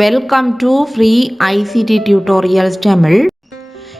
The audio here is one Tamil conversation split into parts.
Welcome to free ICT tutorials Tamil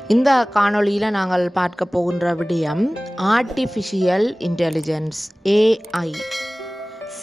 இந்த காணொளியில் நாங்கள் பார்க்க போகின்ற விடயம் ஆர்டிஃபிஷியல் இன்டெலிஜென்ஸ் ஏஐ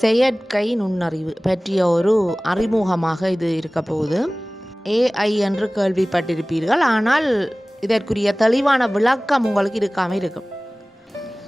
செயற்கை நுண்ணறிவு பற்றிய ஒரு அறிமுகமாக இது இருக்க போகுது. ஏஐ என்று கேள்விப்பட்டிருப்பீர்கள் ஆனால் இதற்குரிய தெளிவான விளக்கம் உங்களுக்கு இருக்காமல் இருக்கும்.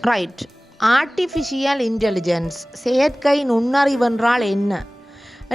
ரைட் ஆர்டிஃபிஷியல் இன்டெலிஜென்ஸ் செயற்கை நுண்ணறிவென்றால் என்ன?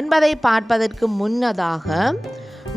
என்பதை பார்ப்பதற்கு முன்னதாக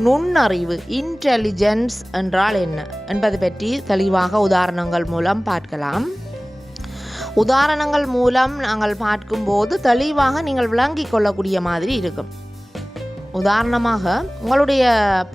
நுண்ணறிவு இன்டெலிஜென்ஸ் என்றால் என்ன என்பது பற்றி தெளிவாக உதாரணங்கள் மூலம் பார்க்கலாம். உதாரணங்கள் மூலம் நாங்கள் பார்க்கும்போது தெளிவாக நீங்கள் விளங்கி கொள்ளக்கூடிய மாதிரி இருக்கும். உதாரணமாக உங்களுடைய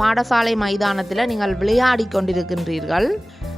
பாடசாலை மைதானத்தில் நீங்கள் விளையாடி கொண்டிருக்கின்றீர்கள்.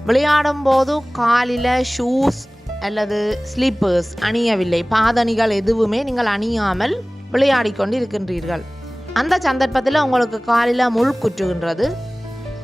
விளையாடும் போது காலில் ஷூஸ் அல்லது ஸ்லீப்பர்ஸ் அணியவில்லை. பாதணிகள் எதுவுமே நீங்கள் அணியாமல் விளையாடி கொண்டு இருக்கின்றீர்கள் அந்த சந்தர்ப்பத்தில் உங்களுக்கு காலில் முள் குற்றுகின்றது.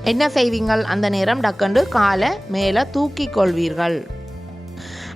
என்ன செய்வீங்கள்? அந்த நேரம் டக்கண்டு காலை மேலே தூக்கி கொள்வீர்கள்.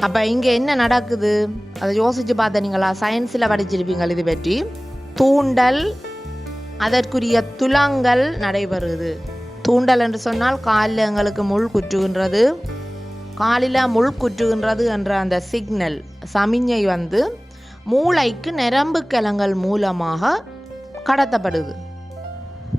அப்போ இங்கே என்ன நடக்குது? அதை யோசித்து பார்த்தீங்களா சயின்ஸில் படிச்சிருப்பீங்கள் இது பற்றி. தூண்டல் அதற்குரிய துலங்கள் நடைபெறுது. தூண்டல் என்று சொன்னால் காலில் எங்களுக்கு முள் குற்றுகின்றது. காலில் முள் குற்றுகின்றது என்ற அந்த சிக்னல் சமிஞ்சை வந்து மூளைக்கு நரம்பு கலங்கள் மூலமாக கடத்தப்படுது.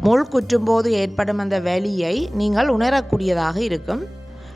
முள் குற்றும்போது ஏற்படும் அந்த வலியை நீங்கள் உணரக்கூடியதாக இருக்கும்.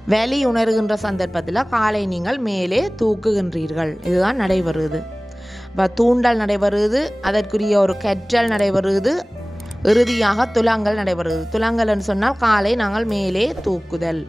வலி உணர்கின்ற சந்தர்ப்பத்தில் காலை நீங்கள் மேலே தூக்குகின்றீர்கள். இதுதான் நடைபெறுது. இப்போ தூண்டல் நடைபெறுது அதற்குரிய ஒரு கற்றல் நடைபெறுது இறுதியாக துலாங்கல் நடைபெறுது. துலங்கள்னு சொன்னால் காலை நாங்கள் மேலே தூக்குதல்.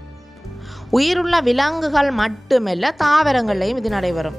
உயிருள்ள விலங்குகள் மட்டுமல்ல தாவரங்கள்லையும் இது நடைபெறும்.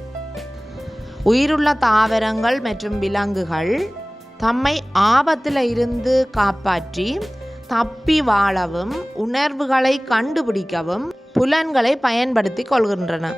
உயிருள்ள தாவரங்கள் மற்றும் விலங்குகள் தம்மை ஆபத்தில் இருந்து காப்பாற்றி தப்பி வாழவும் உணர்வுகளை கண்டுபிடிக்கவும் புலன்களை பயன்படுத்தி கொள்கின்றன.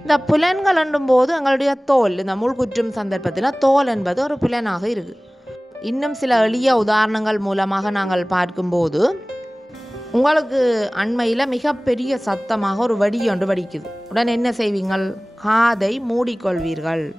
இந்த புலன்கள் என்னும் போது எங்களுடைய தோல் இந்த முள்குற்றும் சந்தர்ப்பத்தில் தோல் என்பது ஒரு புலனாக இருக்கு. இன்னும் சில எளிய உதாரணங்கள் மூலமாக நாங்கள் பார்க்கும்போது உங்களுக்கு அண்மையில் மிகப்பெரிய சத்தமாக ஒரு வடி ஒன்று வடிக்குது. உடனே என்ன செய்வீங்கள்? காதை மூடிக்கொள்வீர்கள்.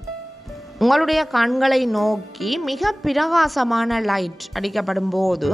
உங்களுடைய கண்களை நோக்கி மிக பிரகாசமான லைட் அடிக்கப்படும் போது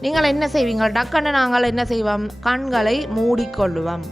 நீங்கள் என்ன செய்வீங்க டக்குன்னு நாங்கள் என்ன செய்வோம்? கண்களை மூடிக்கொள்ளுவோம்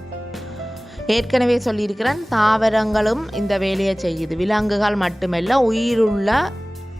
ஏற்கனவே சொல்லியிருக்கிறேன் தாவரங்களும் இந்த வேலையை செய்யுது. விலங்குகள் மட்டுமல்ல உயிருள்ள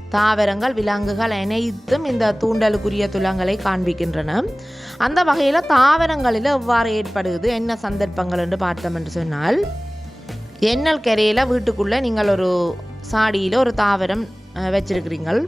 தாவரங்கள் விலங்குகள் அனைத்தும் இந்த தூண்டலுக்குரிய துலங்களை காண்பிக்கின்றன. அந்த வகையில் தாவரங்களில் எவ்வாறு ஏற்படுகிறது என்ன சந்தர்ப்பங்கள் என்று பார்த்தோம் என்று சொன்னால் எண்ணல் கரையில் வீட்டுக்குள்ளே நீங்கள் ஒரு சாடியில் ஒரு தாவரம் வச்சிருக்கிறீங்கள்.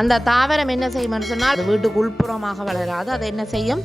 அந்த தாவரம் என்ன செய்யும்னு சொன்னால் அது வீட்டுக்கு உள்புறமாக வளராது. அது என்ன செய்யும்?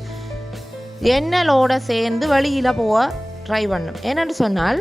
எண்ணலோடு சேர்ந்து வெளியில் போக ட்ரை பண்ணும். என்னென்னு சொன்னால்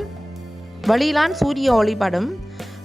வெளியிலான் சூரிய ஒளி படும்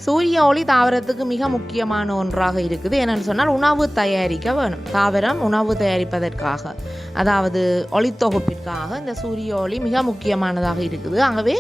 சூரிய ஒளி தாவரத்துக்கு மிக முக்கியமான ஒன்றாக இருக்குது. என்னென்னு சொன்னால் உணவு தயாரிக்க வேணும். தாவரம் உணவு தயாரிப்பதற்காக. அதாவது ஒளித்தொகுப்பிற்காக இந்த சூரிய ஒளி மிக முக்கியமானதாக இருக்குது. ஆகவே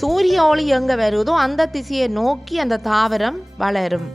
சூரிய ஒளி எங்கே வருவதோ அந்த திசையை நோக்கி அந்த தாவரம் வளரும்.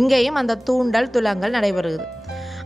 இங்கேயும் அந்த தூண்டல் துலங்கள் நடைபெறுகிறது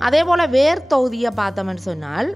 அதே போல் வேர் தொகுதியை பார்த்தோம்னு சொன்னால்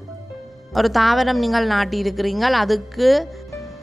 ஒரு தாவரம் நீங்கள் நாட்டி இருக்கிறீங்கள் அதுக்கு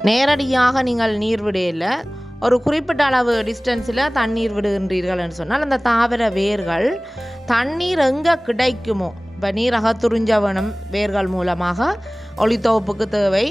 நேரடியாக நீங்கள் நீர் விடையில் ஒரு குறிப்பிட்ட அளவு டிஸ்டன்ஸில் தண்ணீர் விடுகின்றீர்கள்னு சொன்னால் அந்த தாவர வேர்கள் தண்ணீர் எங்கே கிடைக்குமோ இப்போ நீர் அகத்துறிஞ்ச வேணும் வேர்கள் மூலமாக ஒளித்தொகுப்புக்கு தேவை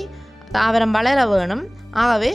தாவரம் வளர வேணும். ஆகவே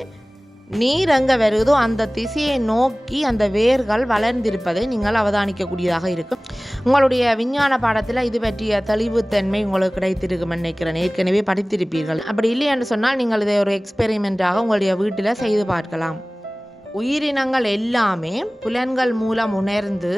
நீர் எங்கே வருதோ அந்த திசையை நோக்கி அந்த வேர்கள் வளர்ந்திருப்பதை நீங்கள் அவதானிக்கக்கூடியதாக இருக்கும். உங்களுடைய விஞ்ஞான பாடத்தில் இது பற்றிய தெளிவுத்தன்மை உங்களுக்கு கிடைத்திருக்கும் நினைக்கிறேன். ஏற்கனவே படித்திருப்பீர்கள். அப்படி இல்லை என்று சொன்னால் நீங்கள் இதை ஒரு எக்ஸ்பெரிமெண்ட்டாக உங்களுடைய வீட்டில் செய்து பார்க்கலாம். உயிரினங்கள் எல்லாமே புலன்கள் மூலம் உணர்ந்து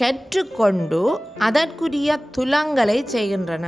கற்றுக்கொண்டு அதற்குரிய துலங்களை செய்கின்றன.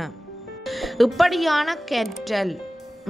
இப்படியான கற்றல்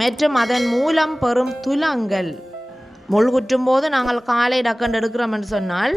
மற்றும் அதன் மூலம் பெறும் துலங்கள். முழுகுற்றும் போது நாங்கள் காலை டக்கண்டு எடுக்கிறோம்னு சொன்னால்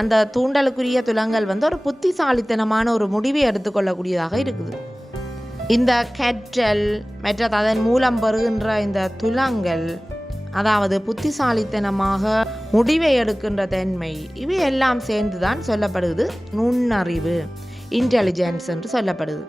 அந்த தூண்டலுக்குரிய துலங்கள் வந்து ஒரு புத்திசாலித்தனமான ஒரு முடிவை எடுத்துக்கொள்ளக்கூடியதாக இருக்குது. இந்த கற்றல் மற்றது அதன் மூலம் பெறுகின்ற இந்த துலங்கள் அதாவது புத்திசாலித்தனமாக முடிவை எடுக்கின்ற தன்மை இவை எல்லாம் சேர்ந்து தான் சொல்லப்படுது நுண்ணறிவு இன்டெலிஜென்ஸ் என்று சொல்லப்படுது.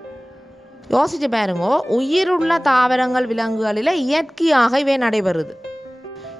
யோசிச்சு பாருங்க உயிருள்ள தாவரங்கள் விலங்குகளில் இயற்கையாக இவை நடைபெறுது.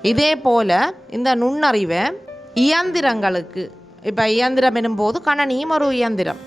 இதே போல் இந்த நுண்ணறிவை இயந்திரங்களுக்கு இப்போ இயந்திரம் எனும்போது கணனியும் ஒரு இயந்திரம்.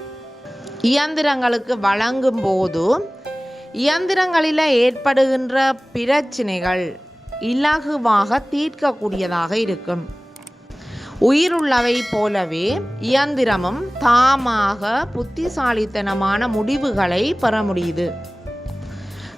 இயந்திரங்களுக்கு வழங்கும் போது இயந்திரங்களில் ஏற்படுகின்ற பிரச்சினைகள் இலகுவாக தீர்க்கக்கூடியதாக இருக்கும். உயிருள்ளவை போலவே இயந்திரமும் தாமாக புத்திசாலித்தனமான முடிவுகளை பெற முடியுது.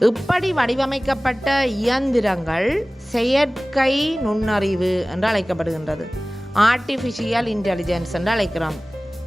இப்படி வடிவமைக்கப்பட்ட இயந்திரங்கள் செயற்கை நுண்ணறிவு என்று அழைக்கப்படுகின்றது. ஆர்டிஃபிஷியல் இன்டெலிஜென்ஸ் என்று அழைக்கிறோம்.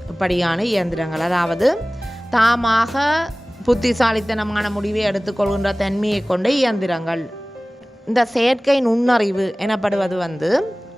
இப்படியான இயந்திரங்கள். அதாவது தாமாக புத்திசாலித்தனமான முடிவை எடுத்துக்கொள்கின்ற தன்மையை கொண்ட இயந்திரங்கள். இந்த செயற்கை நுண்ணறிவு எனப்படுவது வந்து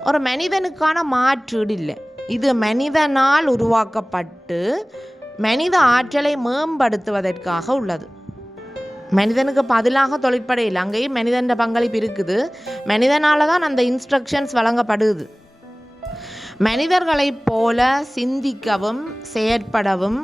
ஒரு மனிதனுக்கான மாற்றீடு இல்லை. இது மனிதனால் உருவாக்கப்பட்டு மனித ஆற்றலை மேம்படுத்துவதற்காக உள்ளது. மனிதனுக்கு பதிலாக தொழிற்படையில் அங்கேயும் மனிதன்ற பங்களிப்பு இருக்குது. மனிதனால தான் அந்த இன்ஸ்ட்ரக்ஷன்ஸ் வழங்கப்படுது. மனிதர்களைப் போல சிந்திக்கவும் செயற்படவும்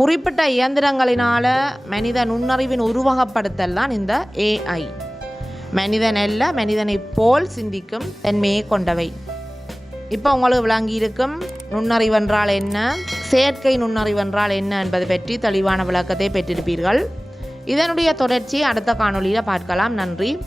குறிப்பிட்ட இயந்திரங்களினால மனித நுண்ணறிவின் உருவகப்படுத்தல் தான் இந்த ஏஐ மனிதன் அல்ல மனிதனைப் போல் சிந்திக்கும் தன்மையை கொண்டவை. இப்போ உங்களுக்கு விளங்கி இருக்கும் நுண்ணறிவு என்றால் என்ன? செயற்கை நுண்ணறிவு என்றால் என்ன என்பது பற்றி தெளிவான விளக்கத்தை பெற்றிருப்பீர்கள். இதனுடைய தொடர்ச்சி அடுத்த காணொலியில் பார்க்கலாம். நன்றி.